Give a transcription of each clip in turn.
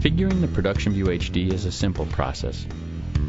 Configuring the ProductionView HD is a simple process.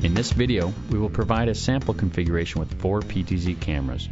In this video, we will provide a sample configuration with four PTZ cameras,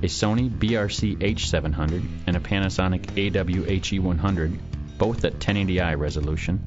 a Sony BRC H700 and a Panasonic AWHE100, both at 1080i resolution,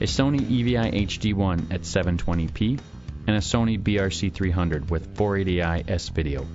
a Sony EVI HD1 at 720p, and a Sony BRC300 with 480i S-Video,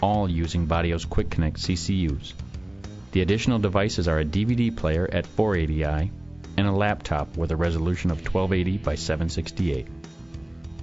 all using Vaddio's QuickConnect CCUs. The additional devices are a DVD player at 480i and a laptop with a resolution of 1280 by 768.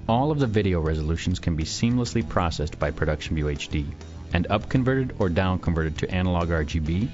All of the video resolutions can be seamlessly processed by ProductionView HD and upconverted or downconverted to analog RGB,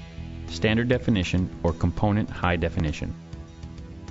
standard definition, or component high definition.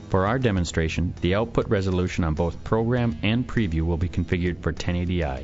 For our demonstration, the output resolution on both program and preview will be configured for 1080i.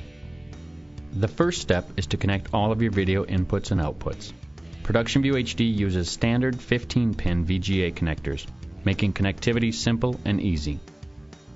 The first step is to connect all of your video inputs and outputs. ProductionView HD uses standard 15-pin VGA connectors, making connectivity simple and easy.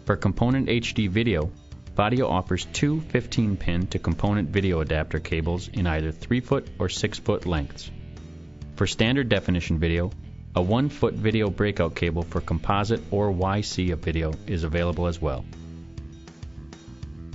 For component HD video, Vaddio offers two 15-pin to component video adapter cables in either 3-foot or 6-foot lengths. For standard definition video, a 1-foot video breakout cable for composite or YC of video is available as well.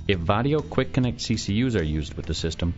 If Vaddio Quick Connect CCUs are used with the system,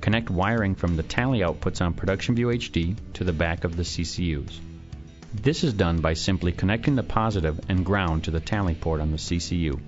connect wiring from the tally outputs on ProductionView HD to the back of the CCUs. This is done by simply connecting the positive and ground to the tally port on the CCU,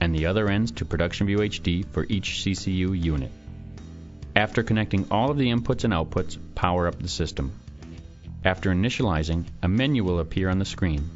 and the other ends to ProductionView HD for each CCU unit. After connecting all of the inputs and outputs, power up the system. After initializing, a menu will appear on the screen.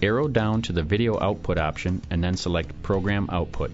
Arrow down to the video output option and then select Program Output.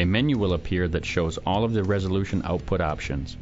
A menu will appear that shows all of the resolution output options.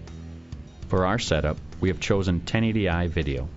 For our setup, we have chosen 1080i video.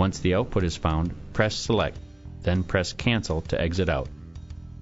Once the output is found, press Select, then press Cancel to exit out.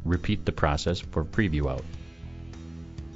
Repeat the process for Preview Out.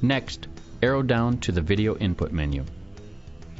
Next, arrow down to the Video Input menu.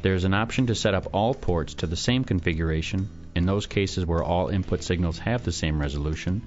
There is an option to set up all ports to the same configuration in those cases where all input signals have the same resolution,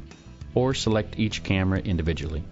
or select each camera individually.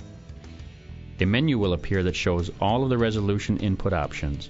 A menu will appear that shows all of the resolution input options.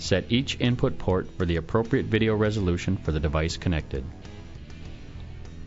Set each input port for the appropriate video resolution for the device connected.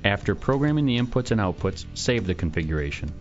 After programming the inputs and outputs, save the configuration.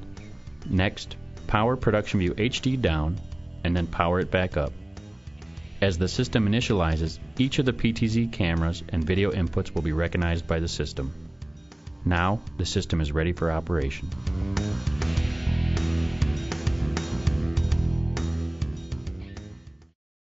Next, power ProductionView HD down and then power it back up. As the system initializes, each of the PTZ cameras and video inputs will be recognized by the system. Now, the system is ready for operation.